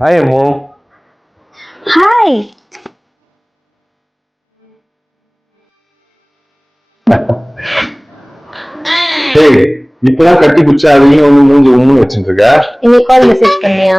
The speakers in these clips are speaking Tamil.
ஹாய் அம்மு ஹாய் டேய் இப்பதான் கட்டி பிடிச்சா அதையும் வந்து மூஞ்சி உம்முன்னு வச்சுட்டு இருக்க இன்னைக்கு கால் மெசேஜ் பண்ணியா?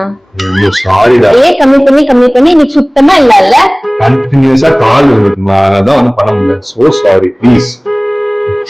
ஐயோ சாரிடா ஏ கம்மி பண்ணி கம்மி பண்ணி இன்னைக்கு சுத்தமா இல்லல்ல கண்டினியூஸா கால் இருக்குமா அதான் வந்து பண்ண முடியல. சோ சாரி ப்ளீஸ்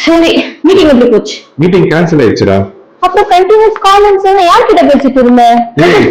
சரி மீட்டிங் எப்படி போச்சு? மீட்டிங் கேன்சல் ஆயிடுச்சுடா. அப்புறம் கண்டினியூஸ் கால் சொன்ன யார்கிட்ட பேசிட்டு இருந்த?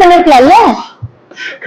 பண்ணிருக்கலாம்ல?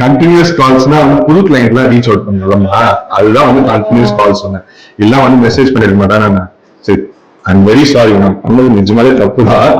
கண்டினியூஸ் கால்ஸ்னா வந்து புது கிளைண்ட்லாம் ரீச் அவுட் பண்ணலாமா அதுதான் வந்து கண்டினியூஸ் கால் சொன்னேன். இல்ல வந்து மெசேஜ் பண்ணிருக்க மாட்டேன் நான். சரி ஐ எம் வெரி சாரி நான் பண்ணது நிஜமாலே தப்பு தான்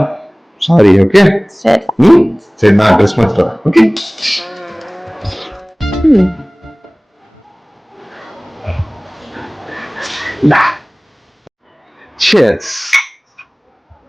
சாரி. ஓகே சரி நான் ட்ரெஸ் மாத்துறேன். ஓகே.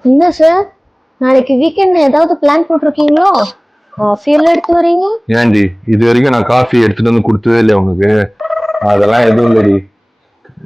என்ன சார் நாளைக்கு வீக்கெண்ட் ஏதாவது பிளான் போட்டிருக்கீங்களோ? காஃபி எல்லாம் எடுத்து வரீங்க? ஏன்டி இது வரைக்கும் நான் காஃபி எடுத்துட்டு வந்து கொடுத்ததே இல்லை உனக்கு? அதெல்லாம் எதுவும் இல்லடி.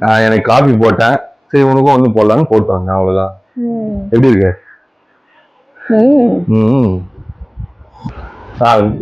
நான் எனக்கு காஃபி போட்டேன். சரி உனக்கும் வந்து போடலான்னு போட்டு வந்தேன் அவ்வளவுதான். ம். எப்படி இருக்கு? ம்.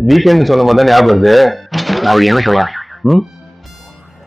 வீக்கெண்ட் சொல்லும் போது தான் ஞாபகம் வருது. நாளைக்கு என்ன சொல்லலாம் ம்?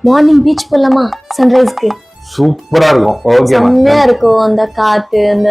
மார்னிங் பீச் போலாமா? சன்ரைஸ்க்கு சூப்பரா இருக்கும். ஓகேமா செம்மையா இருக்கும். அந்த காத்து அந்த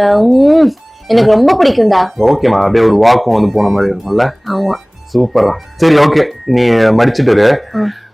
எனக்கு ரொம்ப பிடிக்கும்டா. ஓகேமா அப்படியே ஒரு வாக்கும் வந்து போன மாதிரி இருக்கும்ல? ஆமா. சூப்பரா சரி ஓகே நீ மடிச்சிட்டு.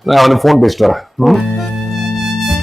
நான் வந்து ஃபோன் பேசிட்டு வரேன்.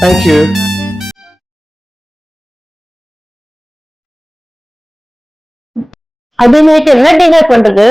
தேங்க்யூ அபி நைட் என்ன டின்னர் பண்றது?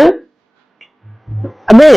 அபி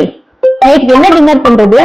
நைட் என்ன டின்னர் பண்றது?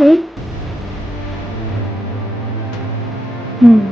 嗯。嗯，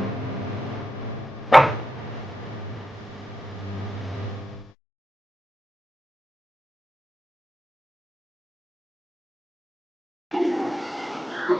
嗨，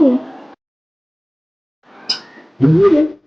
你呢？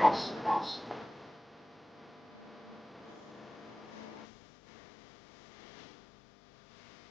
开始开始。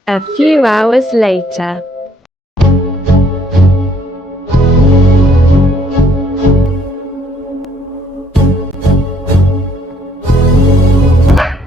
A few hours later.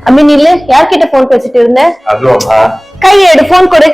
அபி நில்லு யார்கிட்ட போன் பேசிட்டு இருந்த? அதுவாமா கையை எடு போன் கொடு.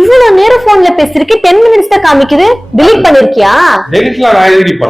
இவ்வளவு நேரம் போன்ல பேசிருக்கே டென் மினிட்ஸ் தான் காமிக்குது. delete பண்ணிருக்கியா?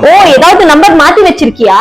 ஓ ஏதாவது நம்பர் மாத்தி வச்சிருக்கியா?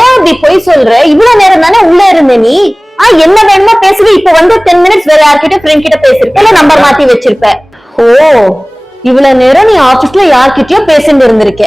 ஏன் இப்படி பொய் சொல்ற? இவ்வளவு நேரம் தானே உள்ள இருந்த நீ? ஆ என்ன வேணுமோ பேசுவ இப்ப வந்து டென் மினிட்ஸ் வேற யார்கிட்ட ஃப்ரெண்ட் கிட்ட பேசிருப்ப? இல்ல நம்பர் மாத்தி வச்சிருப்ப. ஓ இவ்வளவு நேரம் நீ ஆபீஸ்ல யார்கிட்டயோ பேசிட்டு இருந்திருக்க.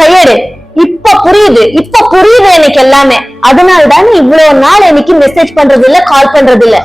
கையெடு. இப்ப புரியுது. இப்ப புரியுது எனக்கு எல்லாமே. அதனால தான் நீ இவ்வளவு நாள் எனக்கு மெசேஜ் பண்றது இல்ல கால் பண்றது இல்ல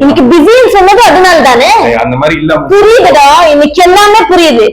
இன்னைக்கு பிஸின்னு சொன்னது அதனால தானே அந்த மாதிரி இல்ல. புரியுதுடா இன்னைக்கு எல்லாமே புரியுது.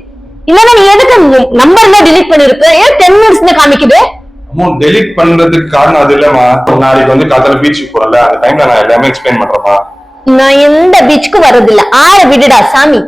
இல்லன்னா நீ எதுக்கு நம்பர்ல delete பண்ணிருப்ப? ஏன் டென் மினிட்ஸ் காமிக்குது? அமௌண்ட் டெலிட் பண்றதுக்கு காரணம் அது இல்லம்மா. நாளைக்கு வந்து காத்தால பீச்சுக்கு போறல அந்த டைம்ல நான் எல்லாமே எக்ஸ்பிளைன் பண்றேமா நான் எந்த பீச்சுக்கு வர்றதில்ல. ஆற விடுடா சாமி.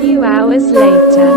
Few hours later.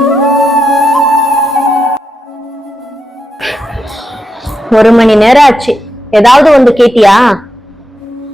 ஒரு மணி நேரம் ஆச்சு. ஏதாவது வந்து கேட்டியா?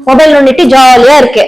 மொபைல் நோண்டிட்டு ஜாலியா இருக்கு.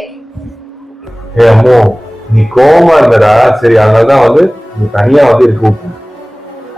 ஏ அம்மோ நீ கோவமா இருந்தடா சரி அதனாலதான் வந்து நீ தனியா வந்து இருக்க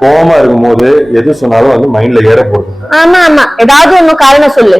கோவமா இருக்கும்போது எது சொன்னாலும் வந்து மைண்ட்ல ஏற போறது ஆமா ஆமா. ஏதாவது ஒண்ணு காரணம் சொல்லு.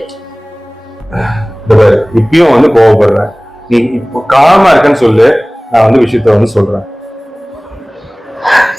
இப்பயும் வந்து கோவப்படுறேன். நீ இப்போ காமா இருக்கேன்னு சொல்லு. நான் வந்து விஷயத்த வந்து சொல்றேன்.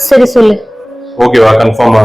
சரி சொல்லு. ஓகேவா கன்ஃபார்மா.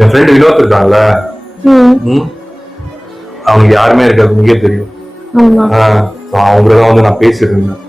என் ஃப்ரெண்ட் வினோத் இருக்கான்ல. அவனுக்கு யாருமே இருக்காது உங்களுக்கே தெரியும். அவங்க தான் வந்து நான் பேசிட்டு இருந்தேன்.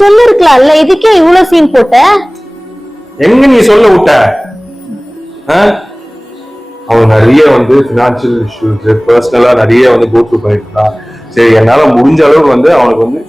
சொல்லிருக்கலாம்ல இதுக்கே இவ்வளவு சீன் போட்ட? எங்க நீ சொல்ல விட்ட? அவன் நிறைய வந்து பினான்சியல் இஷ்யூஸ் பர்சனலா நிறைய வந்து கோ த்ரூ பண்ணிட்டு இருந்தான். சரி என்னால முடிஞ்ச அளவுக்கு வந்து அவனுக்கு வந்து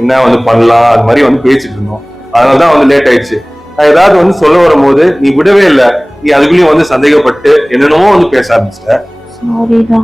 என்ன வந்து பண்ணலாம் அது மாதிரி வந்து பேசிட்டு இருந்தோம். அதனால தான் வந்து லேட் ஆயிடுச்சு. நான் ஏதாவது வந்து சொல்ல வரும்போது நீ விடவே இல்லை. நீ அதுக்குள்ளேயும் வந்து சந்தேகப்பட்டு என்னென்னமோ வந்து பேச ஆரம்பிச்சிட்ட. சாரிடா?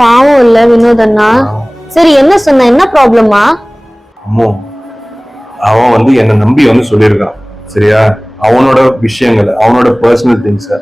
பாவம் இல்ல வினோத் அண்ணா. சரி என்ன சொன்ன? என்ன ப்ராப்ளமா அம்மோ அவன் வந்து என்னை நம்பி வந்து சொல்லியிருக்கான். சரியா? அவனோட விஷயங்களை அவனோட பர்சனல் திங்ஸை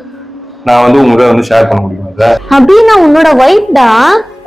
நான் வந்து உங்ககிட்ட வந்து ஷேர் பண்ண முடியுமா அதை அப்படின்னா உன்னோட ஒய்ஃப்டா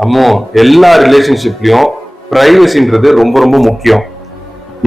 அம்மோ எல்லா ரிலேஷன்ஷிப்லயும் பிரைவசின்றது ரொம்ப ரொம்ப முக்கியம்.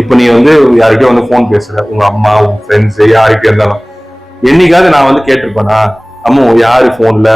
இப்போ நீ வந்து யார்கிட்டயோ வந்து ஃபோன் பேசுற உங்க அம்மா உங்க ஃப்ரெண்ட்ஸ் யார்கிட்ட இருந்தாலும். என்னைக்காவது நான் வந்து கேட்டிருப்பேனா? அம்மோ யாரு ஃபோன்ல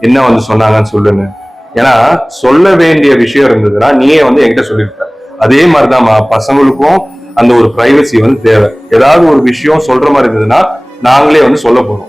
என்ன வந்து சொன்னாங்கன்னு சொல்லுன்னு. ஏன்னா சொல்ல வேண்டிய விஷயம் இருந்ததுன்னா நீயே வந்து என்கிட்ட சொல்லியிருக்க அதே மாதிரிதாம்மா பசங்களுக்கும் அந்த ஒரு பிரைவசி வந்து தேவை. ஏதாவது ஒரு விஷயம் சொல்ற மாதிரி இருந்ததுன்னா நாங்களே வந்து சொல்ல போறோம்.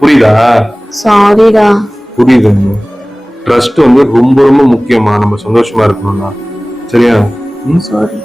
புரியுதா? சாரிடா புரியுது. ட்ரஸ்ட் வந்து ரொம்ப ரொம்ப முக்கியமா நம்ம சந்தோஷமா இருக்கணும்னா. சரியா? சாரி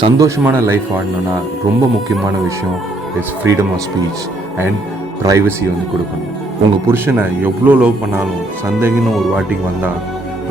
சந்தோஷமான லைஃப் வாழணும்னா ரொம்ப முக்கியமான விஷயம் is freedom of speech and privacy வந்து கொடுக்கணும். உங்கள் புருஷனை எவ்வளோ லவ் பண்ணாலும் சந்தேகம்னு ஒரு வாட்டிக்கு வந்தால்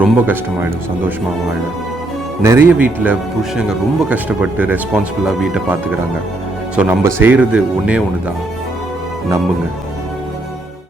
ரொம்ப கஷ்டமாயிடும் சந்தோஷமாக வாழ நிறைய வீட்டில் புருஷங்க ரொம்ப கஷ்டப்பட்டு ரெஸ்பான்சிபிளாக வீட்டை பார்த்துக்கிறாங்க. ஸோ நம்ம செய்கிறது ஒன்றே ஒன்று தான் நம்புங்க.